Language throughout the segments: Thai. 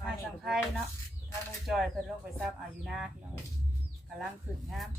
ไม่สังไพ่เนาะถ้าลุงจอยเพิ่นลงไปซับเอาอยู่หน้าพี่น้องกำลังขึ้นงาม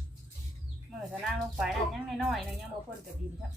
เมื่อจะนั่งลงไปนั่นยังน้อยๆนึงยังบ่พ้นจากดินครับ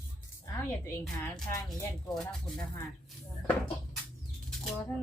อ้าวอย่าตัวเองหาทางนี่ยันโกทั้งคุณทหารโกทั้ง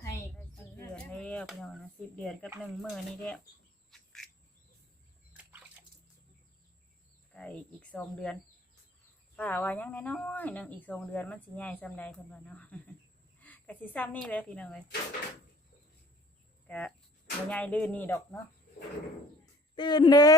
ให้สิบเดือนแล้วพี่น้องนะสิบเดือนกับหนึ่งมื้อนี่แล้ไก่อีกสองเดือนป่าว่ายังน้อยๆหนึงอีกสองเดือนมันสิใหญ่ซำใดเพิ่นว่าเนาะ ก็สิซ้ำนี่เลยพี่น้องเอ้ยก็บ่ใหญ่ลื่นนี่ดอกเนาะตื่นเด้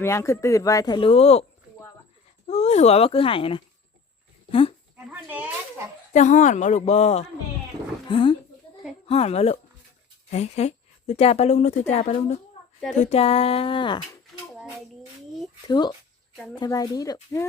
มันยังคือตื่นไวแท้ลูกโอ้ยหัวว่าคือหายนะกันท่อนแดงจ้ะจะห่อนบ่ลูกบ่ท่อนแดงฮะห่อนบ่ลูกใช่ใช่ทุจ้าปะลุงดูทุจ้าปะลุงดูทุจ้าอะไรดีทุ สบายดีลูกเอ้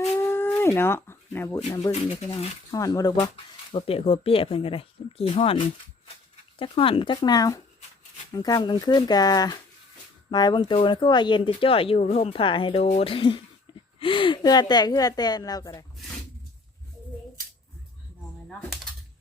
ยเนาะน่าบุญน่าบึ้งอยู่พี่น้องห่อนบ่ลูกบ่บ่เปียกหัวเปียกเพิ่นก็ได้กี่ห่อนนี่จักห่อนจักหนาวกลางค่ำกลางคืนก็บ่ายบางตัวนะคือว่าเย็นจะจ่อยอยู่ห่มผ้าให้โดดเหือแตกเหือแตนเราก็ได้น้องเนาะ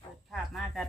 เปิดภาพมากัด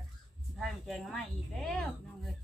ถ้าแกงมาอีกแล้วน้องเลย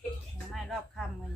แกงไม่รอบค่ำมัน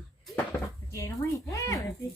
กงไม่แท้เลยสิ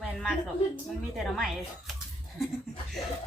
แมนมากหรอกมันมีแต่หน่อไม้เลย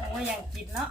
มันก็ยังกินเนาะ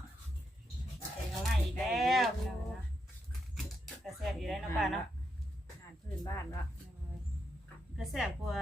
แกงหน่อไม้อีกแล้วน้องเนาะกระแซบอยู่ได้เนาะป้าเนาะอาหารพื้นบ้านเนาะกระแซบกว่า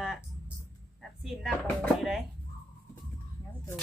ดับซีนดับโอ้ยเลยแล้วตัว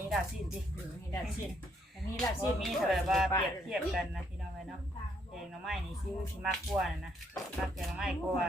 มีดับซีนดิหรือให้ดัดชิ้นอันนี้ละซีมีแบบว่าเปรียบเทียบกันนะพี่น้องไว้เนาะแกงหน่อไม้นี่ชื่อชิมักกว่าน่ะนะชิมักแกงหน่อไม้กว่า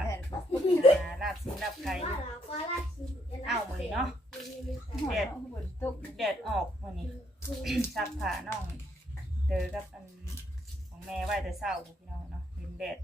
อ่าลาบซีนลาบไข่เอ้ามือนี้เนาะแดดฝนตกแดดออกมือนี้ซักผ้าน้องเจอกับอันของแม่ไว้แต่เช้าพี่น้องเนาะเห็นแดด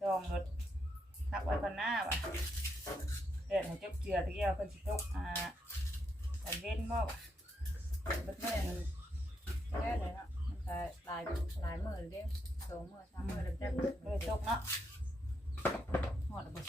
ซองรถทักไว้ก่อนหน้าว่ะแดดให้จกเจือตะเกียบเพิ่นสิตกอ่าตอนเว้นบ่วะเบิดมื้อนี้แค่เลยเนาะมันก็หลายหลายมื้อเด้ สองมื้อสามมื้อแล้วจักเลยตกเนาะหอดบ่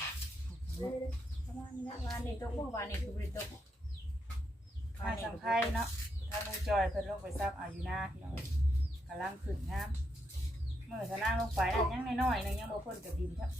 ประมาณนี้นะวันนี้ตกเมื่อวานนี้คือบ่ได้ตกมาสังไพ่เนาะถ้าลุงจอยเพิ่นลงไปซับอายู่หน้าพี่น้องกำลังขึ้นน้ำเมื่อจะนั่งลงไปนั่นยังน้อยๆนึงยังบ่พ้นจากดินครับ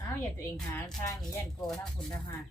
อ้าวอย่าตัวเองหาทางนี่ยันโกทั้งคุณทหาร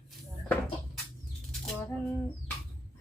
โกทั้ง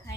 ให้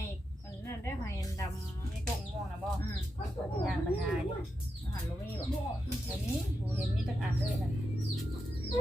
นนั้นได้ให้ดำมีกงม่วงนะบ่อืมเพิ่นจะย่างไปหาอยู่อาหารบ่มีบ่อันนี้ผู้เห็นมีตั้งอันเลยนะก็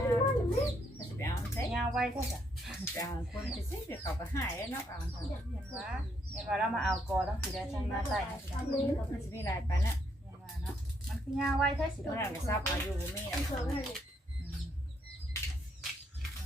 สิไปเอาใส่ยาวไว้แท้จ้ะไปเอาคนจะซื้อเดี๋ยวเขาก็หายแล้วเนาะเอาเถอะเห็นว่าเห็นว่าเรามาเอากอต้องสิได้ใช้มาใต้ให้สิได้มันสิมีหลายไปนะเห็นว่าเนาะมันคือยาวไว้แท้สิตัวโดนนั้นก็ซับเอาอยู่บ่มีอะอืมเห็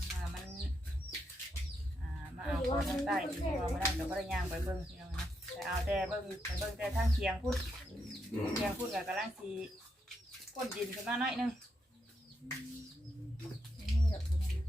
นว่ามันอ่ามาเอากอทางใต้ที่ว่ามาได้ก็บ่ได้ย่างไปเบิ่งพี่น้องนะ แต่เอาแต่เบิ่งไปเบิ่งแต่ทางเคียงพุ่นเพียงพูดกับกำลังสีก้นดินขึ้นมาหน่อยนึงนี่ดอกตัวนั้น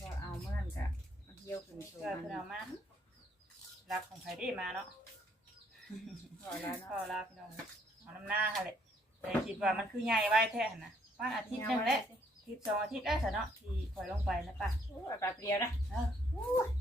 ก็เอาเมื่อนั้นก็มันเที่ยวขึ้นโซเพื่อมัเพื่อนเอามารักของไผได้มาเนาะพอแล้วก็ลาพี่น้องเอาน้ำหน้าค่ะเลยแต่คิดว่ามันคือใหญ่ไว้แท่นนะวันอาทิตย์นึงแหละทิตย์สองอาทิตย์ได้วเนาะที่ปล่อยลงไปนะป่ะอ้ยแป๊บเดียวนะเออ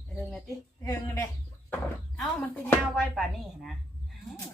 จะถึงนาทีถึงเด้ เอ้ามันคือยาวไว้ป่านนี้นะ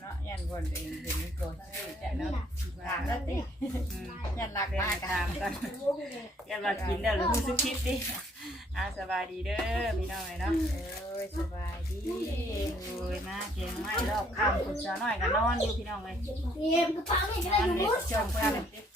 เนาะยันบนเองเห็นมีโกรธที่จะเนาะถามถามแล้แล้ววติติอืมยันรักเรียมากนกัถามนกันอย่ามากินเด้อหรือรู้สึกคิดดิอ่าสบายดีเด้อพี่น้องเลยเนาะเอ้ยสบายดีโอ้ยมาเกงไม่รอบค่ำคุณสาวน้อยก็นอนอยู่พี่น้องเลยเกมกระเป๋าไม่นได้อนรู้เด็กจอมค่ำ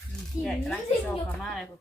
อืมแดดกำลังสิโซกเข้ามาเลยพุ่น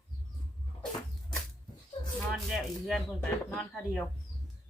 นอนแล้วอีกเพื่อนพุ่นไปนอนค่าเดียว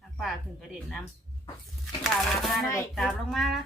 ทางป่าขึ้นไปเด็ดน้ำ ป่าลงมาเลยตามลงมานะ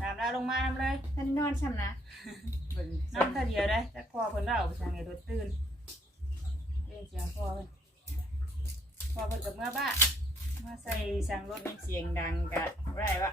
ตามแล้วลงมาน้ำเลยท่านนอนช่ำนะเบิ่งนอนค่าเดียวได้แต่พ่อเพิ่นเราไปสั่งไอ้รถตื่นเล่นเสียงพ่อเพิ่นพ่อเพิ่นกับเมื่อบ้านเมื่อใส่สั่งรถนี่เสียงดังกะไรวะ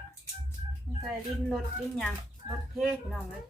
ใส่ลิ้นรถลิ้นหยังรถเพ่พี่น้องเลย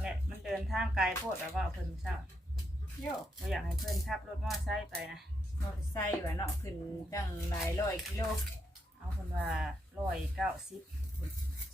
แหละมันเดินทางไกลโพดแบบว่าเพิ่นเศร้าโย่เราอยากให้เพิ่นขับรถมอไซค์ไปนะมอเตอร์ไซค์ว่ะเนาะขึ้นจังหลายร้อยกิโล เอาเพิ่นว่าร้อยเก้าสิบ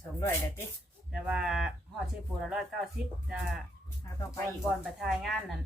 สองร้อยแล้วติแต่ว่าฮอดชื่อปูละร้อยเก้าสิบจะเราต้องไปไปอีอีกกก่อนไปทายงานนั่น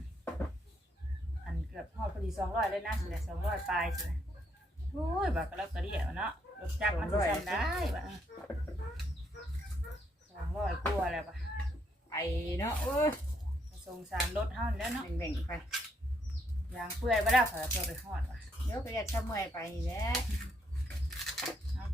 อันเกือบฮอดพอดีสองร้อยเลยนะแต่สองร้อยปลายสินะโอ้ยบักกะแล้วกระเดียวเนาะรถจักรมันสิทำได้บ่ะสองร้อยกว่าแล้วปะไปเนาะเอ้ยสสงสารรถเฮานี่แหล้วเนาะแบ่งๆไปยางเปื่อยไปแล้วเผื่อเพื่อไปฮอดว่ะเดี๋ยวก็อยากชะเมื่อยไปนี่แหละ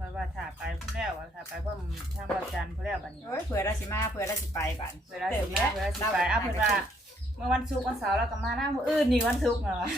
เอาไปว่าถ้าไปพุ่นแล้วว่าถ้าไปเพิ่มทางบ่จันทร์พุ่นแล้วบัดนี้โอ้ยเผื่อเราสิมาเผื่อเราสิไปบัดเวลาสิมาเวลาสิไปเอาเพิ่นว่าเมื่อวันศุกร์วันเสาร์เราก็มานั่งมื้ออื่นนี่วันศุกร์เหรอวะ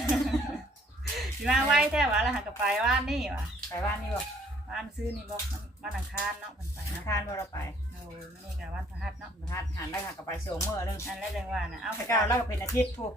สิมาไว้แท้ว่าแล้วหักก็ไปว่านนี่ว่ะไปบ้านนี่บ่บ้านซื้อนี่บ่มันวันอังคารเนาะเพิ่นไปธนาเนาะคารบ่เราไปโอ้ยมื้อนี้ก็วันพฤหัสเนาะหัดหันได้หักกับไปสองมื้อนึงอันแรกจังว่าน่ะเอาพไประก้าเจ้าวเราก็เป็นอาทิตย์ผู้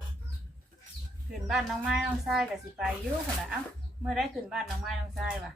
ขึ้นบ้านน้องไม้น้องทรายก็สิไปอยู่พุ่นน่ะเอ้าเมื่อได้ขึ้นบ้านน้องไม้น้องทรายว่ะ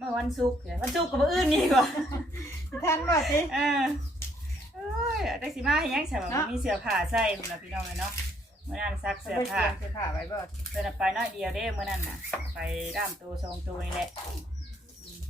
เมื่อวันศุกร์เดี๋ยววันศุกร์ก็บ่อื่นนี่ว่ะท่านบ่สิเออเอ้ยได้สิมาเฮ็ดหยังใช่บ่เนาะมีเสื้อผ้าใส่พุ่นน่ะพี่น้องเอ้ยเนาะมื้อนั้นซักเสื้เสื้ออผ้าผ้าเสื้อผ้าไว้บ่เดินไปน้อยเดียวเด้เมื่อนั้นน่ะ ไปร่ามตัวทรงตัวนี่แหละ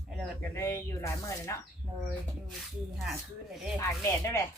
ไอ้เลิศก็เลยอยู่หลายมื้อเลยเนาะเลยอยู่ที่หาคืนเลยเด้ตากแดดด้วยแหละ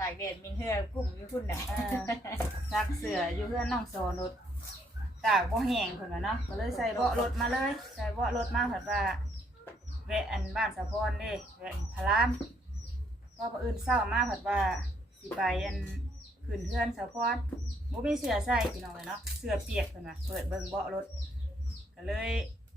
ตากแดดมินเฮือกลุ่มอยู่พุ่นน่ะเออซักเสื้ออยู่เพื่อนน้องโซนรถตากบ่แห้งเพิ่นว่าเนาะก็เลยใส่เบาะรถมาเลย ใส่เบาะรถมาเพิ่นว่า แวะอันบ้านสะพรเด้แวะพารามพอพออื่นเช้ามาเพิ่นว่าสิไปอันขึ้นเพื่อนสะพรบ่มีเสื้อใส่พี่น้องเอ้ยเนาะเสื้อเปียกเพิ่นว่าเปิดเบิ่งเบาะรถก็เลย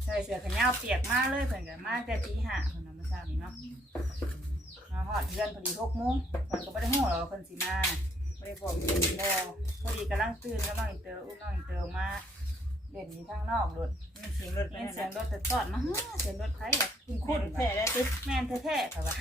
ใส่เสื้อแขนยาวเปียกมากเลยเพิ่นก็มาแต่ตีห้าเพิ่นน่ะเมื่อเช้านี้เนาะมาฮอดเดือนพอดี6โมงเพิ่นก็บ่ได้ฮู้หรอกเพิ่นสิมาบ่ได้บอกเพิ่นบ่พอดีกำลังตื่นกำลังอินเตอร์อุ้มน้องอินเตอมา เล่นอยู่ทางนอกรถมีเสียงรถเป็เป็นนเสีเสียยงงรรถถแต่ตอดมาฮึเสียงรถไผแบบคุ้คุ้นนๆแท้ว่ะได้ติแม่นแท้ๆค่ะว่า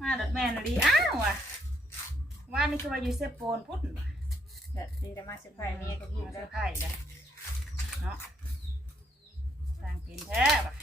มารถแม่นดีอ้าวว่ะว่านี่คือว่าอยู่เซโปนพุ่นว่ะแบบดีแต่มาเซอร์ไพรส์เมียก็ออยู่ยู่เซได้อร์ไพรส์จ้ะเนาะสร้างเป็นแท้ว่ะ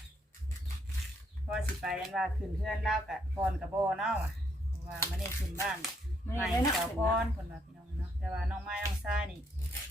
พอสิไปยันว่าขึ้นเพื่อนเล่ากับพรกับโบเนาะว่ะเพราะว่ามันนี่ขึ้นบ้านไม่ไม่ได้เนาะเสาพรคนว่าพี่น้องเนาะแต่ว่าน้องไม้น้องซ้ายนี่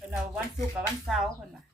เป็นเราวันศุกร์กับวันเสาร์คนว่า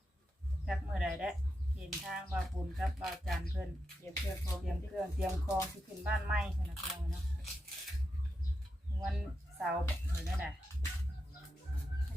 จักเมื่อใดได้เห็นทางบ่าวปูนกับบ่าวจันทร์เพิ่นเตรียมเครื่องเตรียมเครื่องเตรียมคองที่ขึ้นบ้านใหม่คนนะพี่น้องเนาะวันเสาร์เห็นได้ไหน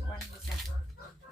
วันนี้จ้ะ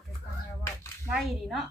จะฟังแล้วว่าไว้ดีเนาะ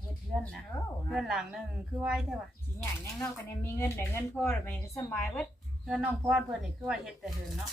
เฮ็ดเพื่อนนะโอ้เพื่อนหลังหนึ่งคือไว้ใช่ปะสิหยังยังเนาะกันเนี่ยมีเงินได้เงินพอแล้วมันสบายเบิดเพื่อนน้องพอดเพื่อนนี่คือว่าเฮ็ดแต่เหิงเนาะ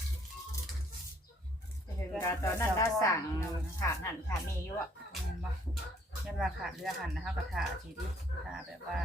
แต่ถึงเราตอนนั้นเราสั่งขาดหันขาดนี่อยู่อะแม่นบ่เพื่อนว่าขาดเรือหันนะคะก็ถ่าสิดิถ่าแบบว่า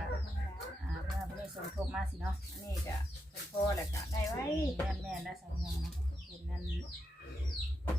อ่าเพื่อนเพื่อนสมทบมาสิเนาะอันนี้จะเป็นพ่อแหละค่ะได้ไว้ไว้แม่นแม่นได้สองอย่างเนาะเห็นนั่น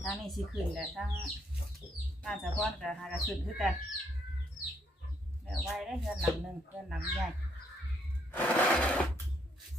ทางนี้สิขึ้นแต่ทางบ้านสะพอนกับหากระขึ้นคือกันเดี๋ยวไว้ได้เพื่อนหลังหนึ่งเพื่อนหลังใหญ่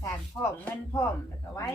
สั่งพร้อมเงินพร้อมแล้วก็ไว้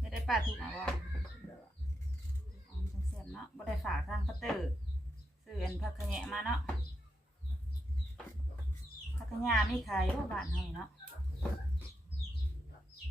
ไม่ได้ป้าทุกเอาว่าอ๋อจังเสีย นเนาะบ่ได้ฝากทางพัตเตอร์ซื้ออันพักขะแงะมาเนาะพักขะแงะมีขายรูปบ้านเฮานี่เนาะ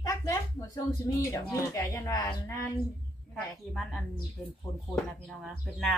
ตักเด้อหมดทรงสิมีดอกมีแต่ยันว่านั่นพักที่มันอันเป็นโคนๆนะพี่น้องนะเป็นน้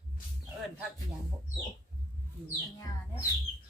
ำเอิ้นพักอีหยังบ่โอ้ดีนะยาเนี่ย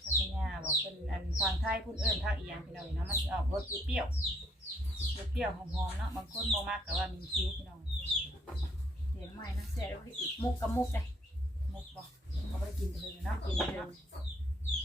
พักขะแงะบอกเป็นอันฟังไทยพูดเอิ้นพักอีหยังพี่น้องนี่เนาะมันสิออกรสเปรี้ยวๆเปรี้ยวๆหอมๆเนาะบางคนบ่มักก็ว่ามีคิ้วพี่น้อง เดี๋ยวใหม่นะเสียแล้วอีกมุกกับมุกเลยมุกบ่เขาบ่ได้กินเลยเนาะกินเลยเนาะ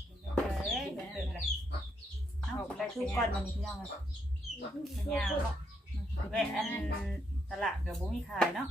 กินเลยเป็นเป็นอะไรเอาไปทุกก้อนมันนี่พี่น้องเลยพญาเนาะแวะอันตลาดกับบุ้มีขายเนาะ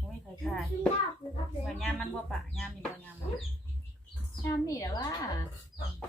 บุ้มีขายขายว่ายามมันบ่ปะยามนี่บ่ยามมันยามนี่แหละว่า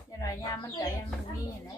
ยันว่ายามมันก็ยังมีแหละ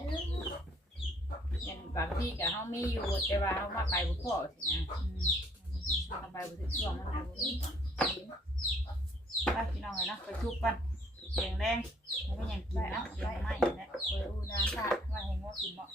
ยันบางที่ก็เฮามีอยู่แต่ว่าเฮามาไปบ่พอสินะ อืมเฮาไปบ่ถึงช่วงมันน่ะบ่มีไปพี่น้องเลยนะไปทุกกันแดงแดงแล้วก็ยังกินนะไปไม่แหละเอออูน้ำค่ะว่าให้งัวกินเนาะ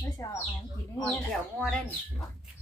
ไม่ใช่ออกหยังกินอ่อนนี่เกี่ยวงัวได้นี่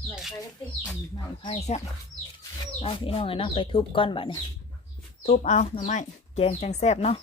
เหมือนเคยติอืมไม่ไผ่ซะไปพี่น้องเลยเนาะไปทุบก้อนแบัดนี้ทุบเอาหน่อไม้แกงจังแซ่บเนาะ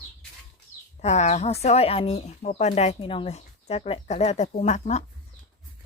ถ้าเฮาซอยอันนี้บ่ปานใดพี่น้องเลยจักแหละก็แล้วแต่ผู้มักเนาะ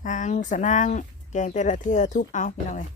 ทางสนางแกงแต่ละเทือทุบเอาพี่น้องเลย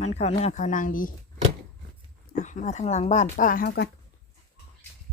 มันเข้าเนื้อเข้านางดีมาทางหลังบ้านป้าเฮากัน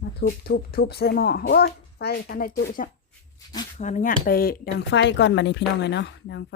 มาทุบทุบทุบใส่หม้อโอ้ยไฟคันได้จุใช่อะขออนุญาตไปดังไฟก่อนบัดนี้พี่น้องเลยเนาะดังไฟ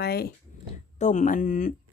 ต้มอัน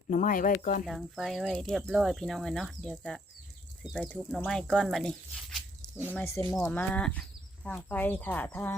หน่อไม้ไว้ก่อนดังไฟไว้เรียบร้อยพี่น้องเลยเนาะเดี๋ยวจะสิไปทุบหน่อไม้ก่อนบัดนี้ทุบหน่อไม้ใส่หม้อมาทางไฟถ่าทาง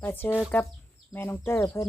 ปลาเชอกับแม่น้องเตอร์เพิ่น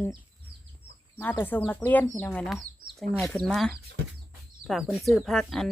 มาแต่ส่งนักเรียนพี่น้องไงเนาะจังหน่อยเพิ่นมา ฝากคนซื้อพักอัน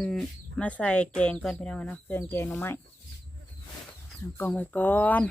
มาใส่แกงก่อนพี่น้องเนาะเครื่องแกงหน่อไม้กองไว้ก่อน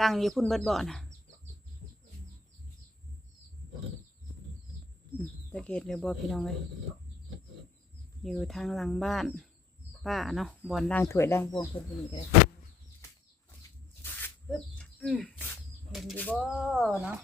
ตั้งอยู่พุ่นเบิดบ่อนะตะเกียบเลยบ่พี่น้องเลยอยู่ทางหลังบ้านป้าเนาะบอนล่างถวยล่างบวงเพิ่นไปนี่ก็ได้ปึ๊บอืมเห็นดีบ่เนาะ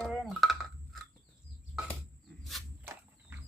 อืมอืมอืม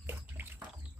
จัดเสร็จเลยนี่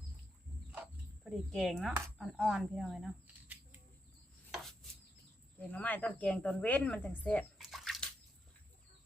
พอดีแกงเนาะอ่อนๆพี่น้องเลยเนาะแกงหน่อไม้ต้องแกงตอนเว้นมันจังแซ่บ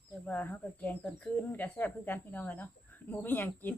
แต่ว่าเขาก็แกงตอนคืนก็แซ่บคือกันพี่น้องเลยเนาะหมูมีหยังกิน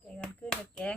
แกงกันขึ้นกับแกง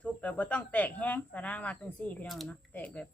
ทุบแบบบ่ต้องแตกแห้งสะนางมากจังซี่พี่น้องเนาะแตกแบบ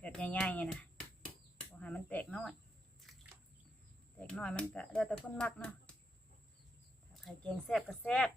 แบบใหญ่ๆไงนะบ่ให้มันแตกน้อย แตกน้อยมันก็แล้วแต่คนมักเนาะถ้าใครแกงแซ่บก็แซ่บ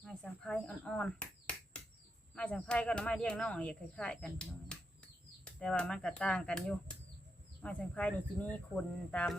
ไม้สังไพรอ่อนๆไม้สังไพรก็หน่อไม้เลี้ยงน้องอย่าคล้ายๆกันน้องนะแต่ว่ามันก็ต่างกันอยู่ไม้สังไพรนี่ที่นี่คุณตาม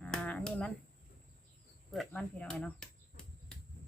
อ่าอันนี่มันเปลือกมันพี่น้องเนาะ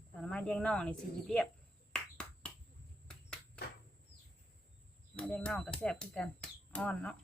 แต่ไม้เลี้ยงน่องนี่สีเรียบไม้เลี้ยงน่องก็แซ่บคือกันอ่อนเนาะ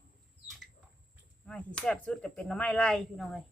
ไม้ที่แซ่บสุดก็เป็นหน่อไม้ไล่พี่น้องเลย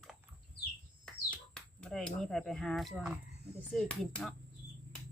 ไม่ได้มีใครไปหาช่วงนี้มันจะซื้อกินเนาะ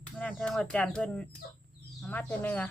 เมื่อนั้นทางวัดจันเพิ่นเอามาแต่เนื้อ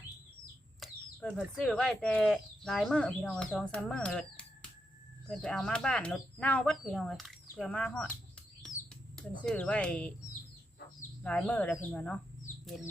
เพิ่นเพิ่นซื้อไว้แต่ลายมื้อพี่น้องเลยสองสามมือเลยเพิ่นไปเอามาบ้านรถเน่าวัดพี่น้องเลยเพื่อมาฮอดเพิ่นซื้อไว้ลายมื้อแล้วเพิ่อนว่าเนาะเป็น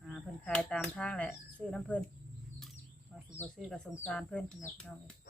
อ่าเพิ่อนขายตามทางแหละซื้อน้ำเพิ่นว่าสิบซื้อก็สงสารเพิ่นเพิ่นพี่น้องเลย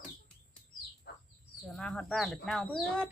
เพื่อมาฮอดบ้านรถเน่าเบิด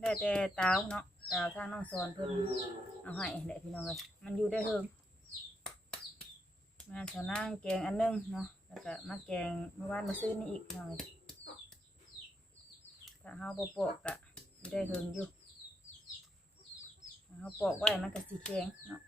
ได้แต่ตาวเนาะตาวทางน้องสอนเพิ่นเอาให้แหละพี่น้องเลยมันอยู่ได้เฮิงมาชาวนางแกงอันหนึงเนาะแล้วก็มาแกงเมื่อวานมาซื้อนี่อีกพี่น้องเลยถ้าเฮาบ่ปอกะได้เฮิงอยู่ถ้าเฮาปอกไว้มันก็สิแข็งเนาะ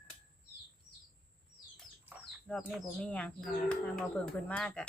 รอบนี้บ่มีหยังพี่น้องทางบ่เพิ่งเพิ่นมากอะ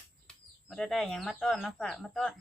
มาได้ได้หยังมาต้อนมาฝากมาต้อน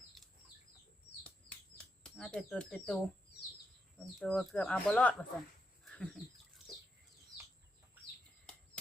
มาแต่ตัวแต่ตัวคนตัวเกือบเอาบ่รอดว่าซั่น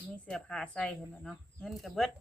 มีเสื้อผ้าใส่เพิ่นว่าเนาะเงินก็เบิด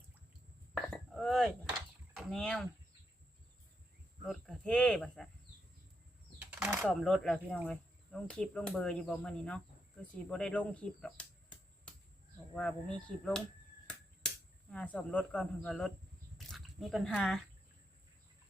เอ้ยแนวรถกระเทว่าซั่นมาซ่อมรถแล้วพี่น้องเลยลงคลิปลงเบอร์อยู่บ่มื่อนี้เนาะคือสีบ่ได้ลงคลิปดอกบอกว่าบ่มีคลิปลงมาซ่อมรถก่อนเพิ่นว่ารถมีปัญหา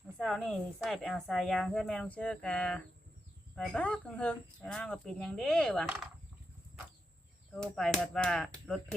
มื่อเช้านี่ใส่ไปเอาสายยางเพื่อนแม่ลงเชื่อกะไปบ้าเฮิงเฮิงๆแต่น้าก็ปิดยังเด้วะโทรไปเถิดว่ารถเพ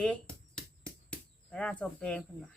ไปร้านสมแปลงเพิ่นว่า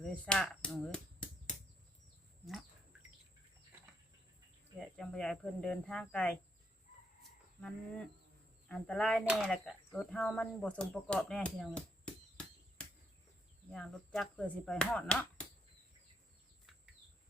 เลยซะน้องเอ้ยเดี๋ยวจังพยายเพิ่นเดินทางไกลมันอันตรายแน่แล้วก็รถเฮามันบ่สมประกอบแน่พี่น้องเอ้ยอย่างรถจักรเพื่อสิไปฮอดเนาะ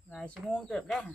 หลายชั่วโมงเติบได้ค่ะ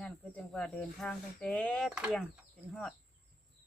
นั่นก็จังว่าเดินทางตั้งแต่เที่ยงจนฮอด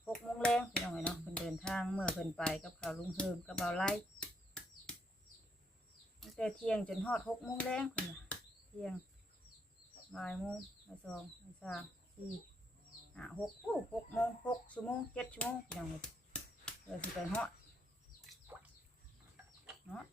หกโมงแรงพี่น้องเอ้ยเนาะเพิ่นเดินทางเมื่อเพิ่นไปกับเขาลุงเฮิมกับเบาไล่ตั้งแต่เที่ยงจนฮอดหกโมงแรงเพิ่นน่ะเที่ยงบ่ายโมงบ่ายสองบ่ายสามสี่ห้าหกโอ้หกโมงหกชั่วโมงเจ็ดชั่วโมงอย่างนี้เดี๋ยสิไปเหาะเนาะ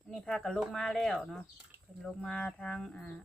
อันนี้พากันลงมาแล้วเนาะ เพิ่นลงมาทางอ่า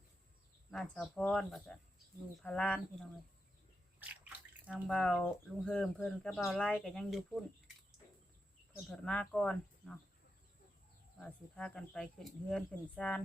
บ้านสาวพรบ่จ้ะอยู่พารานพี่น้องเลยทางเบาลุงเฮิมเพิ่นก็เบาไล่ก็ยังอยู่พุ่นเพิ่นเพิ่นมาก่อนเนาะว่าสิพากันไปขึ้นเฮือนขึ้นซาน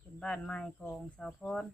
เป็นบ้านใหม่ของสาวพร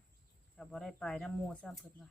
กับบ่ได้ไปน้ำมูซ้ำเพิ่นว่า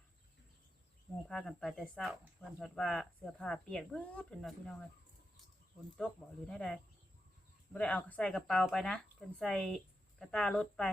มูพากันไปแต่เช้าเพิ่นเพิ่นว่าเสื้อผ้าเปียกเบิดเพิ่นว่าพี่น้องเลยฝนตกบ่หรือได้ใดบ่ได้เอาใส่กระเป๋าไปนะเพิ่นใส่ กระตารถไป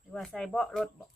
หรือว่าใส่เบาะรถบ่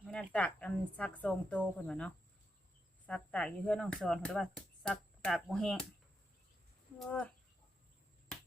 ไม่นั่นตากอันซักทรงโตเพิ่นว่าเนาะซักตากอยู่เพื่อนน้องสอนเพิ่นว่าซักตากบ่แห้งโอ้ย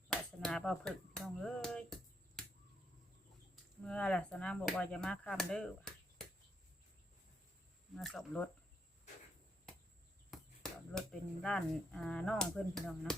วาสนาเบาผึ่งน้องเอ้ยเมื่อลักษณะบอกว่าจะมาคำเด้อว่ะมาสอบรถสอบรถเป็นด้านอ่าน้องเพื่อนพี่น้องเนาะ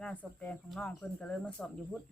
ร้านสบแปลงของน้องเพิ่อนก็เลยมาสอบอยู่พุทธ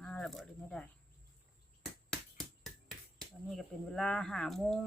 มาแล้วบอกได้ไม่ได้ตอนนี้ก็เป็นเวลาหาโมง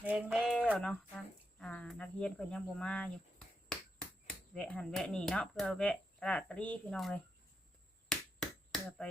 แรงแล้วเนาะท่านอ่านักเรียนเพิ่นยังบ่มาอยู่แวะหันแวะนี่เนาะเพื่อแวะตลาดตะลี่พี่น้องเลยเพื่อไป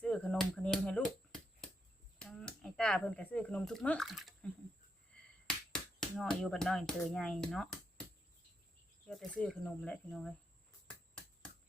ซื้อขนมขนมให้ลูกทั้งไอ้ตาเพิ่นก็ซื้อขนมทุกมื้อเงาะอยู่บันดอยเตอใหญ่เนาะเพื่อไปซื้อขนมแหละพี่น้องเลย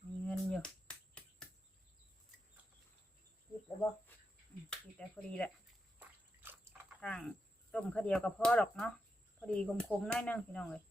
มีเงินอยู่ แล้วบ่อืมคิดแล้วพอดีแหละตั้งต้มข้าวเดียวกับพ่อหรอกเนาะพอดีคมๆหน้อยนึงพี่น้องเลย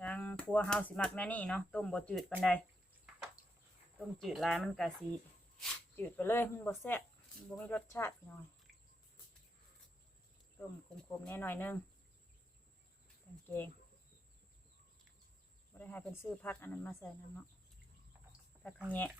ทางครัวเฮาสิมักแน่นี่เนาะต้มบ่จืดปานใดต้มจืดลายมันกะสีจืดไปเลยมันบ่แซ่บมันบ่มีรสชาติพี่น้องต้มคมๆแน่หน่อยนึงกางเกงบ่ได้ให้เป็นซื้อพักอันนั้นมาใส่น้ำเนาะพักขะแยะ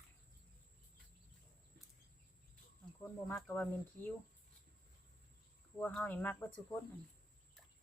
บางคนบ่มักก็ว่ามินคิ้วครัวเฮานี่มักเบิดทุกคนอัน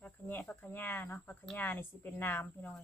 พักขะแยะพักขย่าเนาะพักขย่านี่สิเป็นน้ำพี่น้อย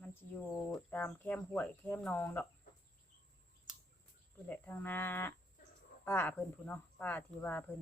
มันจะอยู่ตามแคมห้วยแคมนองดอกนี่แหละทางหน้าป้าเพิ่นผู้เนาะป้าที่ว่าเพิ่น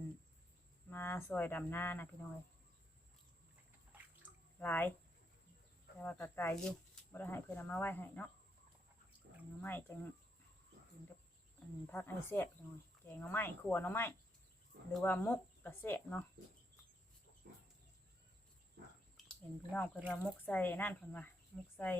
มาซอยดำหน้านะพี่น้อยหลายแต่ว่ากะไก่อยู่บ่ได้ให้เพิ่นเอามาไว้ให้เนาะแกงหน่อไม้จัง อันพักไอแซ่บหน่อยแกงหน่อไม้ขัวหน่อไม้หรือว่ามุกกระแซ่บเนาะเห็นพี่น้องเพิ่นว่ามุกใส่นั่นเพิ่นว่ามุกใส่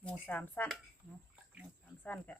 หมูสามสั้นเนาะหมูสามสั้นกะ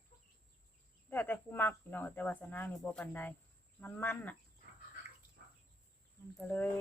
แล้วแต่ผู้มักพี่น้องแต่ว่าสนางนี่บ่ปานใดมันมันน่ะมันก็เลย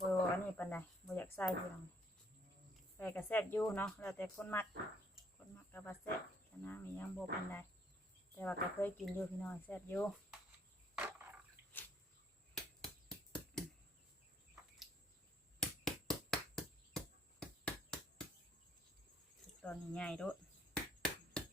บอันนี้ปันใดบอยากใส่พี่น้องใส่กระแซบอยู่เนาะแล้วแต่คนมักคนมักกับบะแซบ ชนะมียังโบปันใดแต่ว่าก็เคยกินอยู่พี่น้องแซ่บอยู่ตอนใหญ่ๆด้วย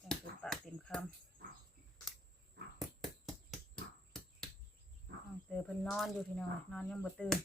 จังเต็มปากเต็มคำเตอเพิ่นนอนอยู่พี่น้องนอนยังบ่ตื่น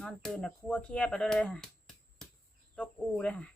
นอนตื่นน่ะคั่วเครียดไปเลยเลยค่ะตกอูเลยค่ะ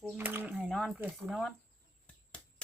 คุมให้นอนเพื่อสินอน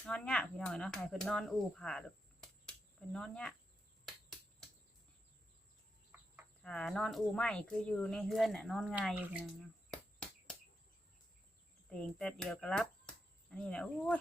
นอนยากพี่น้อยเนาะให้เพิ่นนอนอู่ผ่าลูกเพิ่นนอนยากถ้านอนอู่ไม่คืออยู่ในเฮือนน่ะนอนง่ายอยู่พี่น้องเนาะเตียงแต่เดียวก็รับ อันนี้นะโอ้ย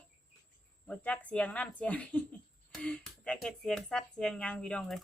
บ่จักเสียงนั่นเสียงนี่จะเฮ็ดเสียงสัตว์เสียงยังพี่น้องเลย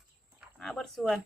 มาบดส่วน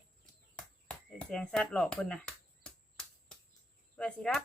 เสียงสัตว์หลอกเพิ่นน่ะเพื่อสิรับ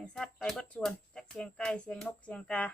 สียงสัตว์ไปเบดส่วนจักเสียงไก่เสียงนกเสียงกา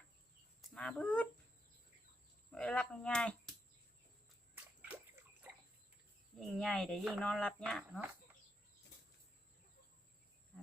มาเบิดไว้รับง่ายยิ่งใหญ่แต่ยิ่งนอนรับยากเนาะ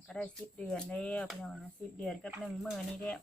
ก็ได้สิบเดือนแล้วพี่น้องนะสิบเดือนกับหนึ่งมือนี่แล้ว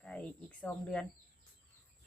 ไก่อีกสองเดือน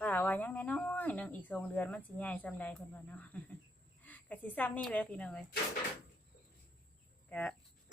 ป่าว่ายังน้อยหนึ่งอีกสองเดือนมันสิใหญ่ซ้ำใดเพิ่นว่าเนาะก็สิซ้ำนี่เลยพี่น้องเลย ก็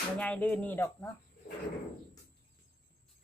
บ่ใหญ่ลื่นนี่ดอกเนาะ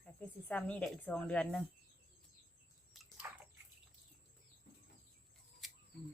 ก็คือสิซ้ำนี่ได้อีกสองเดือนหนึ่งอืม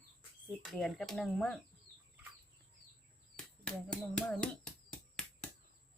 สิบเดือนกับหนึ่งมื้อสิบเดือนกับหนึ่งมื้อนี่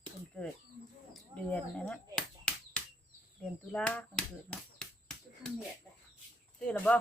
เป็นเกิดเดือนนะนะเดือนตุลาวันเกิดเนาะทำเด็ดเลยตื่นแล้วบ่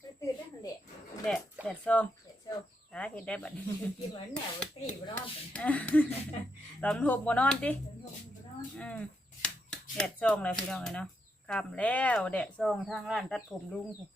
ตื่นได้ทำเด็ดแดดแดดซองเด็ดโชว์ ตาเห็นได้บัดนี้กินเหมือนแหนวตีบรอบตอนหกบ่นอนติเป็นหกรอบอืมแดดซองเลยพี่น้องเลยเนาะค่ำแล้วแดดซองทางร้านตัดผมลุงพุ่น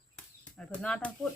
ให้เพิ่นนอนทั้งพุธ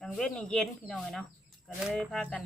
ทางเวทนี่เย็นพี่น้องเลยเนาะก็เลยพากัน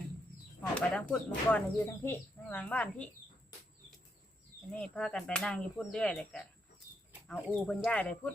หอบไปทั้งพุธเมื่อก่อนน่ะอยู่ทั้งพี่ทั้งหลังบ้านพี่อันนี้พากันไปนั่งอยู่พุ่นเรื่อยเลยกะเอาอูเพิ่นย้ายไปพุ่น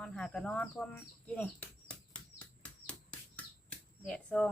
อนหากะนอนพร้อมกี่นี่แดดซอง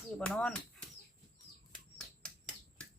ที่บ่นอน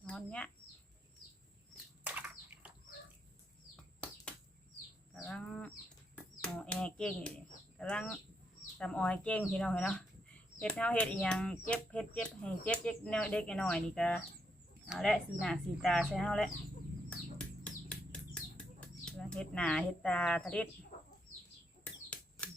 นอนเนี้ยกำลังอ๋อแอร์เก่งกำลังทำออยเก่งพี่น้องเห็นเนาะเฮ็ดเฮาเฮ็ดอีหยังเจ็บเฮ็ดเจ็บให้เจ็บเด็กน้อยเด็กน้อยนี่ก็เอาละสีหน้าสีตาใช่เฮาละ เฮ็ดหนาเฮ็ดตาทะเล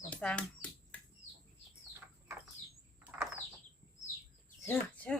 จะสร้างเชื่อเชื่อ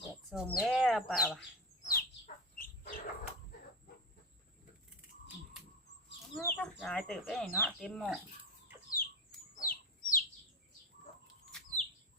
เด็ดส่งแล้วป่าวะหลายตึกได้เนาะเต็มหม้อ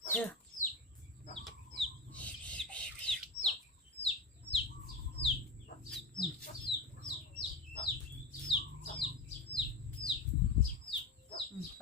เชื่อ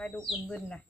ไฟดูอุ่นๆนะ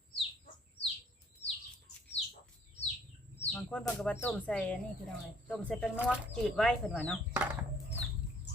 บางคนเพิ่นก็ว่าต้มใส่อันนี้คือน้องเลยต้มใส่แป้งนัวจืดไว้เพิ่นว่าเนาะ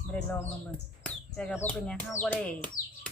ไม่ได้ลองลงเบิ่งแต่ก็บ่เป็นยังเฮาวบ่ได้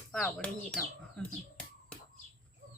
เฝ้าบ่ได้ฮีดเนาะ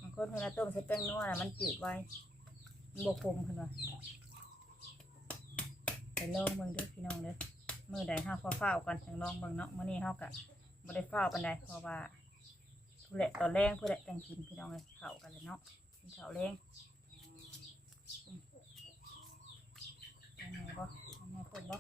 บางคนเว่าต้มใส่แป้งนัวน่ะมันจืดไว้มันบ่คมเพิ่นว่าไปลองเบิ่งด้อพี่น้องเด้อมือใดเฮาพอเฝ้ากันจังลองเบิ่งเนาะมื้อนี้เฮาก็บ่ได้เฝ้าปานใดเพราะว่า ผู้แหละตอนแรงผู้แหละแต่งกินพี่น้องเลยเข่ากันเลยเนาะกินเข่าแรงอืมยังไงบ่ยังไงคนบ่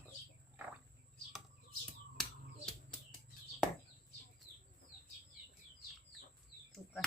ถูกกัน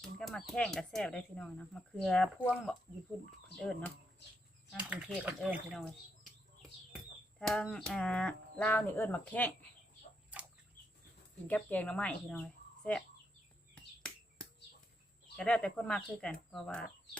กินก็มาแข่งกับแซ่บได้พี่น้องเนาะมะเขือพ่วงบอกยู่พุ่นคนเอิญเนาะทางกรุงเทพคนเอิญพี่น้องเลยทางอ่าลาวนี่เอิญมาแข่ง กินกับแกงหน้ำไม้พี่น้องเลยแซ่บก็ได้แต่คนมักคือกัน เพราะว่า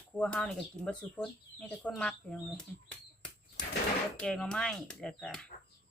ครัวเฮานี่ก็กินเบัดสุพ้นนี่แต่คนมักพี่น้องเลยกินกับแกงหน้ำไม้แล้วก็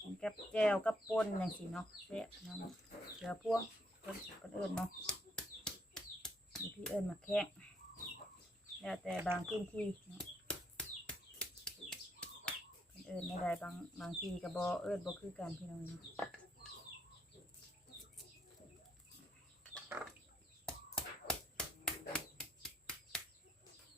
กินกับแจ่วกับป่นอย่างสิเนาะแซ่บเน้องเสือพวงคนคนเอิญเนาะมีพี่เอิญมาแข้งแล้วแต่บางพื้นที่เนาะเอิญไม่ได้บางบางทีกับบอเอิญบ่คือกันพี่น้องเนาะ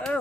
เอ้า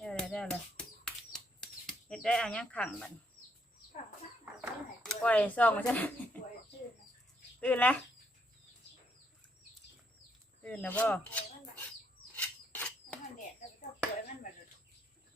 ได้เลยได้เลยเฮ็ดได้เอันยังขังมันปล่อยซองมาใช่ตื่นแล้วตื่นแล้วบ่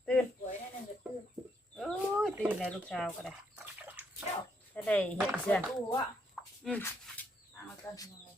ตื่นโอ้ยตื่นแล้วลูกสาวก็ได้จะได้เฮ็ดเสื้ออืมเอาก่อนเอาเลย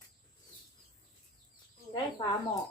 ได้ฟ้าหมอก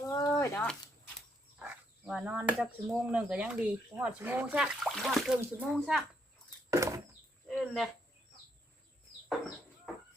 เอ้ยเนาะว่านอนจักชั่วโมงหนึ่งก็ยังดีหอดชั่วโมงซะหอดครึ่งชั่วโมงซะตื่นเลย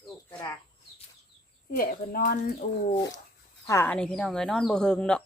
ลูกกระดาษที่เหลือเพิ่นนอนอูผ่านี่พี่น้องเอ้ยนอนบ่เฮิงดอก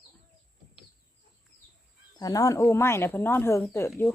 ถ้านอนอูไม่เนี่ยเพิ่นนอนเฮิงเติบอยู่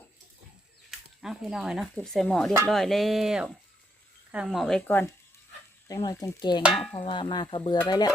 อะพี่น้องเอ้ยเนาะถูกใส่หมอเรียบร้อยแล้วข้างหมอไว้ก่อนจังหน่อยจังแกงเนาะเพราะว่ามาขาเบื่อไปแล้ว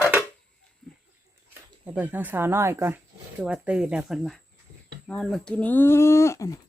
ไปเบิ่งทั้งสาวน้อยก่อนคือว่าตื่นแล้วคนมานอนเมื่อกี้นี้อันนี้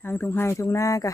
ทางทุ่งไฮทุ่งนากะ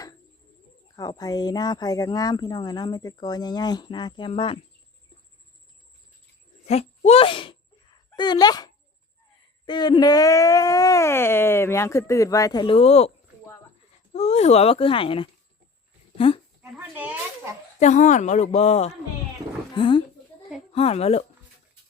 เขาไผ่หน้าไผ่กับงามพี่น้องอะเนาะไม่แต่กอใหญ่ๆหน้าแคมบ้านเฮ้ยวุ้ยตื่นเลยตื่นเด้มันยังคือตื่นไวแท้ลูกอุ้ยหัวว่าคือหายนะกันท่อนแดงค่ะจะห่อนมาลูกบอท่อนแดงฮะห่อนมาลูก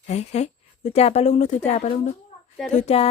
ใช่ใช่ทุจ้าปลาลุงดูทุจ้าปลาลุงดูทุจ้า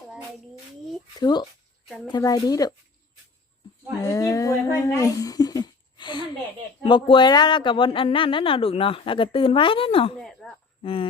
อะไรดีทุจะไม่สบายดีลูกว่าเออที่ป่วยเพื่อนได้เป็นท่อนแดดแดดบอกกล้วยแล้วแล้วกับบนอันนั้นนั่นน่ะลูกเนาะแล้วก็ตื่นไว้นั่นเนาะแดดแล้วอืม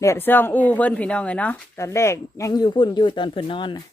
แดดซองอูเพิ่นพี่น้องเลยเนาะตอนแรกยังอยู่พุ่นอยู่ตอนเพิ่นนอนนะ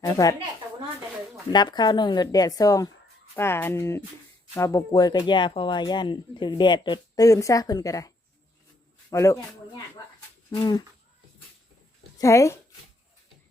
แล้วพัดแดดตะวันนอนแต่เหิงหมดรับข้าวหนึ่งแดดซองป้าอันมาบกกล้วยก็ยาเพราะว่าย่านถึงแดดโดดตื่นซะเพิ่นก็ได้ ว่าลูกยังบ่ยากว่าอืมใช่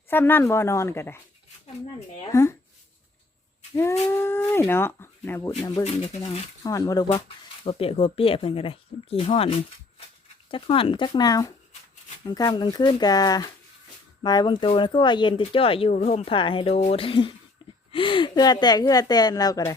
ซ้ำนั่นบ่นอนก็ได้ทำนั่นแล้วฮะเอ้ยเนาะน่าบุญน่าบึ้งอยู่พี่น้องฮ้อนบ่ลูกบ่บ่เปียกหัวเปียกเพิ่นก็ได้กี่ฮ้อนนี่จักฮ้อนจักหนาวกลางค่ำกลางคืนก็บายเบางตัวนะคือว่าเย็นจะจ่อยอยู่ร่มผ้าให้โดดเหือแตกเหือแตนเราก็ได้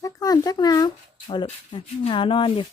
จักฮ้อนจักหนาวเอาลูกน่ะหาวนอนอยู่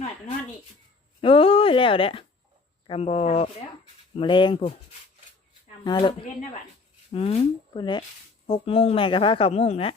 หน่อยก็นอนอีกโอ้ยแล้วเด้อกำบ่แล้วมะเร็งผู้ทำไปเล่นได้บ้านอืมพูดแล้วหกโมงแม่กับพาเขาโมงนะ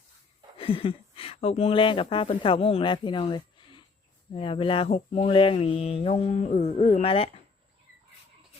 หกโมงแรงกับผ้าเพิ่นเข่าวโมงแล้วพี่น้องเลยเวลาเวลาหกโมงแรงนี่ยงอืออือมาแล้ว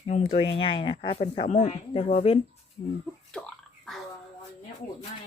ยงตัวใหญ่ๆนะผ้าเพิ่นเข่าวโมงแต่หัวเว้นอืมตัวเนี่ยอูดมาไง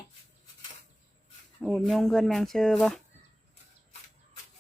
อูดยงเพื่อนแมงเชอบ่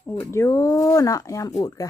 อูดอยู่เนาะยามอูดกะ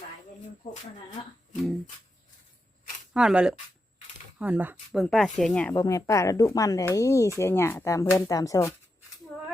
หลายยันยุ่งคุกขนาดนั้นอืมห่อนบ่ลูกห่อนบ่เบิ่งป้าเสียหยาบ่แม่ป้าแล้วดุมันได้เสียหยาตามเพื่อนตามโซง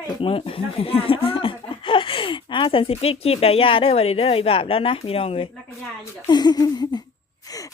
ทุกมื้อแล้วก็ยาเนาะอ้าวสันสิปิดคลิปเดี๋ยวยาเด้อบ่ได้เด้ออีบาปแล้วนะพี่น้องเอ้ยแล้วก็ยาอยู่ดอก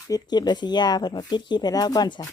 ปิดคลิปเดี๋ยวสิยาเพิ่นมาปิดคลิปไปแล้วก่อนซะ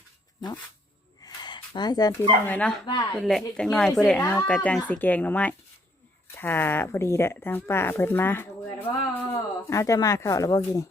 เนาะ ไปจันพี่น้องเลยเนาะเพิ่นแหละจังน้อยเพิ่นแหละเฮากระจังสิแกงหน่อไม้ถ้าพอดีแหละทางป้าเพิ่นมาเบื่อแล้วบ่เอาจะมาข้าวแล้วบ่กินนี่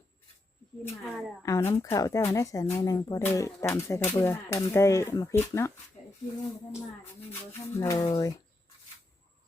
ที่มาเอาน้ำข้าวเจ้าได้สันหน่อยหนึงพอได้ตำใส่กระเบือตำได้มาพริกเนาะที่นู่นท่านมาแล้วมันบ่ท่านเลมาย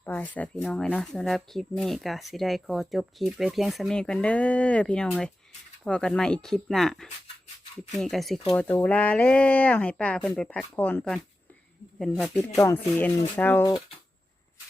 ไปสะพี่น้องเลยเนาะสำหรับคลิปนี้ก็สิได้ขอจบคลิปไว้เพียงสมีกันเด้อพี่น้องเลยพอกันมาอีกคลิปหน้าค ลิปนี้ก็สิขอตัวลาแล้วให้ป้าเพิ่นไปพักผ่อนก่อนเพิ่นว่าปิดกล้องสีอันเศร้า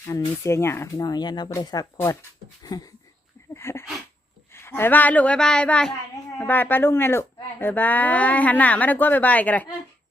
อันเสียหยาพี่น้องยันเราบ่ได้สักผ่อนบายบายลูกบายบายบายบายบายป้าลุงนะลูกบายบายหันหน้ามาตะกัวบายบายกันเลย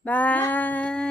บา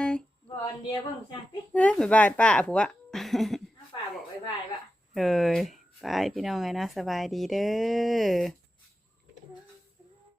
ยบอลเดียวเบิ่งจ้ะพี่เอ้ยบายบายป้าผัวป้าบอกบ๊ายบายบ่เอ้ยไปพี่น้องไงนะสบายดีเด้อ